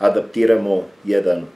adaptiramo jedan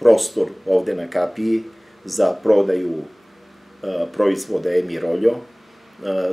prostor ovde na kapiji za prodaju e, proizvoda Emi Roljo. E,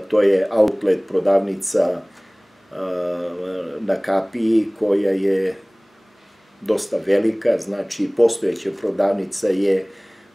to je outlet prodavnica e, na kapiji koja je dosta velika, znači postojeća prodavnica je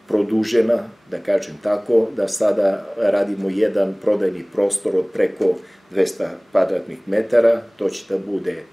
produžena, da kažem tako, da sada radimo jedan prodajni prostor od preko 200 kvadratnih metara, to će da bude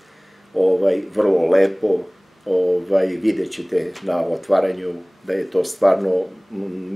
ovaj, vrlo lepo, ovaj, vidjet ćete na otvaranju da je to stvarno,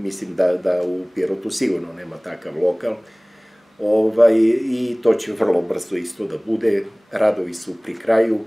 mislim da, da u Pirotu sigurno nema takav lokal, ovaj, i to će vrlo brzo isto da bude, radovi su pri kraju.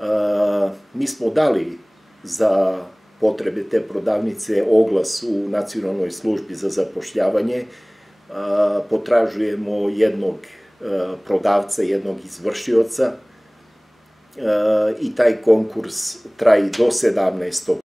A, mi smo dali za potrebe te prodavnice oglas u nacionalnoj službi za zapošljavanje, potražujemo jednog prodavca, jednog izvršioca, i taj konkurs traji do 17